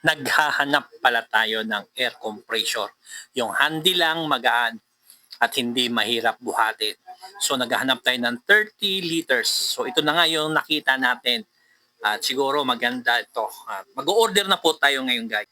naghahanap pala tayo ng air compressor. Yung handy lang, magaan, at hindi mahirap buhatin. So naghahanap tayo ng 30 liters. So ito na nga yung nakita natin. At siguro maganda ito. At mag-order na po tayo ngayon guys.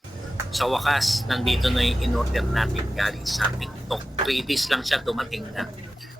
Sa wakas, nandito na yung in-order natin galing sa TikTok. 3 days lang siya dumating na.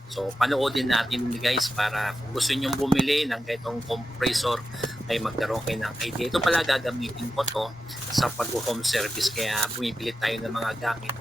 So panoodin natin guys para kung gusto nyong bumili ng ganitong compressor ay magkaroon kayo ng idea. Ito pala gagamitin ko to sa pag-home service kaya bumibili tayo ng mga gamit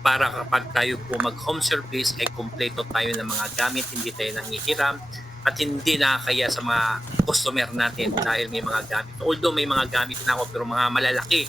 para kapag tayo po mag-home service ay kumpleto tayo ng mga gamit, hindi tayo nangihiram at hindi nakakaya sa mga customer natin dahil may mga gamit. Although may mga gamit na ako pero mga malalaki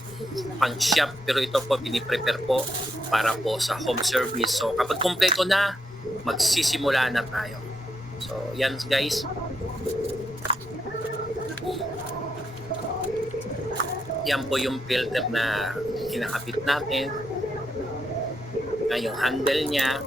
pang shop pero ito po piniprepare po para po sa home service. So kapag kumpleto na, magsisimula na tayo. So yan guys. Yan po yung filter na kinakabit natin na yung handle niya.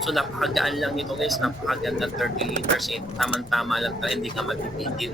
So napakagaan lang nito guys, napakaganda 30 liters eh. Tamang-tama lang tayo, hindi ka magpipigil.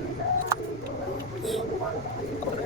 Yun,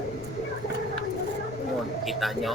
kita nyo.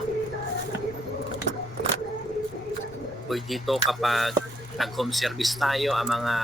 Pwede dito kapag nag-home service tayo, ang mga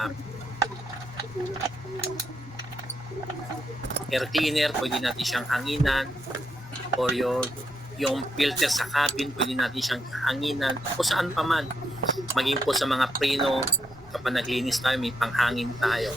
air cleaner, pwede natin siyang hanginan or yung yung filter sa cabin, pwede natin siyang hanginan o saan pa man. Maging po sa mga preno, kapag naglinis tayo, may panghangin tayo.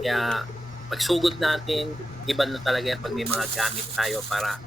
Kaya pagsugod natin, iba na talaga yan pag may mga gamit tayo para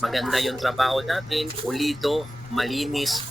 maganda yung trabaho natin, pulido, malinis,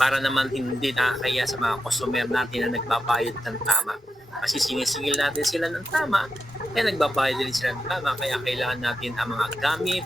para naman hindi nakakaya sa mga customer natin na nagbabayad ng tama. Kasi sinisingil natin sila ng tama, kaya nagbabayad din sila ng tama. Kaya kailangan natin ang mga gamit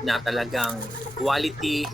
na talagang quality,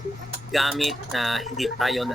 gamit na hindi tayo na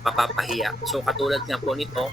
mapapahiya. So katulad nga po nito,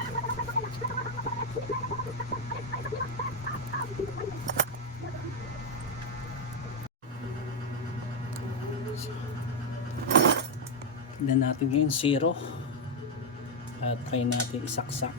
Tignan natin ngayon zero. At try natin isaksak.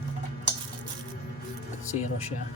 Zero siya.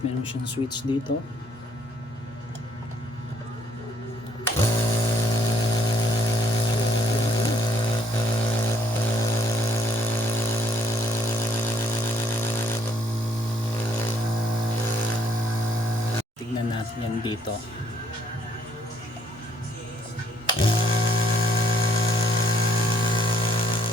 Meron siyang switch dito. Tingnan natin yan dito.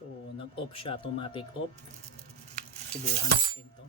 So, nag-off siya, automatic off. Subukan natin to.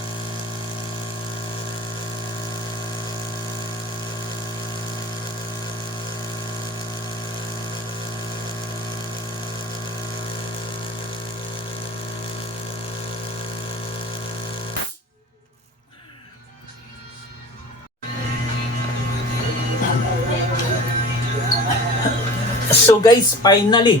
So guys, finally,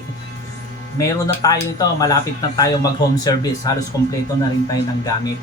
meron na tayo ito. Malapit na tayo mag home service. Halos kompleto na rin tayo ng gamit.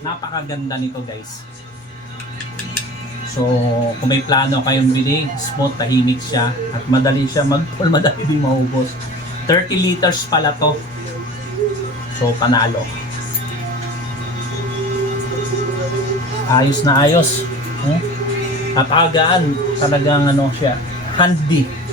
Napakaganda nito guys. So, kung may plano kayong bili, smooth, tahimik siya. At madali siya mag-pull, madali din maubos. 30 liters pala to. So, panalo. Ayos na ayos. Hmm? At agaan, talagang ano siya, handy.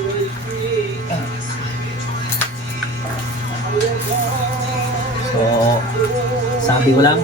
Sabi ko lang,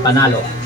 panalo.